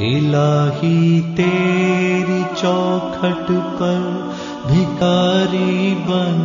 इलाही तेरी चौखट पर भिकारी बन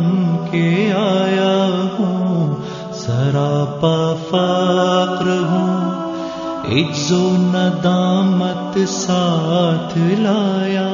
के आया हूँ। सरापा फाक्र हूँ। इज्जो नदामत साथ लाया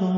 हूँ।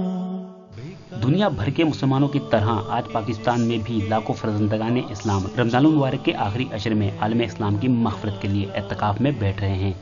दुनिया भर के मुसलमानों की तरह आज पाकिस्तान में भी लाखों फर्जंदगान इस्लाम, रमज़ान मुबारक के आखिरी अशर में आलम इस्लाम की मगफरत के लिए एतकाफ में बैठ रहे हैं।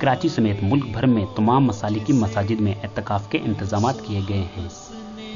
कराची समेत मुल्क भर में तमाम मसाली की मसाजिद में एतकाफ के इंतज़ाम किए गए हैं।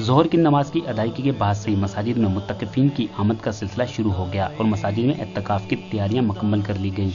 जोहर की नमाज़ की अदायगी के बाद से ही मसाजिद में मुतकफिन की आमद का सिलसिला शुरू हो गया और मसाजिद में एतकाफ की तैयारियाँ मुकम्मल कर ली गई।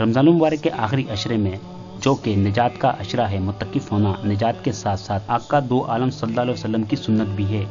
रमज़ान मुबारक के आखिरी अशरे में, जो कि निजात का अशरा है मुतकफ होना, निजात के साथ साथ आका दो आलम सल्लल्लाहु अलैहि वसल्लम की सुन्नत भी है।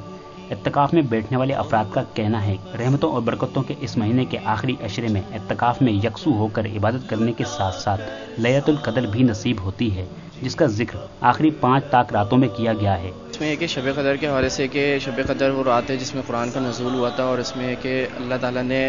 इतकाफ में बैठने वाले अफराद का कहना है, रहमतों और बरकतों के इस महीने के आखिरी अशरे में इतकाफ में यकसू होकर इबादत करने के साथ साथ लयतुल कदर भी नसीब होती है, जिसका ज़िक्र आखिरी पाँच ताक रातों में किया गया है। इसमें एक शब कदर के हवाले से कि शब कदर वो रात है जिसमें कुरान का नजूल हुआ था और इसमें कि अल्लाह ताला ने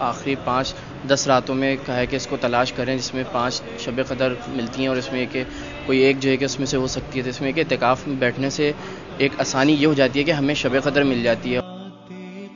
आखिरी पाँच, दस रातों में कहा है कि इसको तलाश करें, जिसमें पाँच शब कदर मिलती हैं और इसमें कि कोई एक जो है कि उसमें से हो सकती है तो इसमें कि इतकाफ़ में बैठने से एक आसानी ये हो जाती है कि हमें शब कदर मिल जाती है।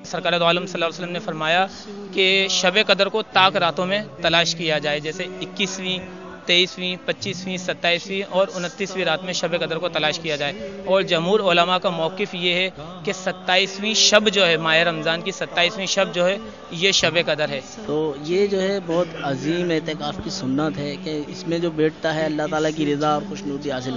सरकार आलम वसल्लम ने फरमाया कि शब कदर को ताक रातों में तलाश किया जाए, जैसे इक्कीसवीं तेईसवीं पच्चीसवीं सत्ताईसवीं और उनतीसवीं रात में शब कदर को तलाश किया जाए। और जमहूर ओलमा का मौक़ ये है कि सत्ताईसवीं शब जो है माह रमज़ान की सत्ताईसवीं शब जो है ये शब कदर है। तो ये जो है बहुत अजीम एहतिकाफ़ की सुन्नत है कि इसमें जो बैठता है अल्लाह ताला की रज़ा और खुशनूदी हासिल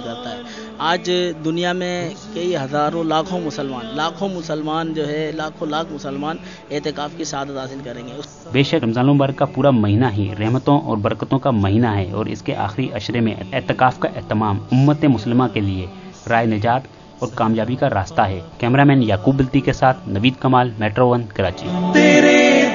करता है। आज दुनिया में कई हज़ारों लाखों मुसलमान लाखों मुसलमान जो है लाखों लाख मुसलमान एहतिकाफ़ की सादत हासिल करेंगे। बेशक रमज़ान मुबारक का पूरा महीना ही रहमतों और बरकतों का महीना है और इसके आखिरी अशरे में एतकाफ़ का एहतमाम उम्मत मुसलमा के लिए राय निजात और कामयाबी का रास्ता है। कैमरामैन याकूब बल्ती के साथ नवीद कमाल, मेट्रो वन, कराची।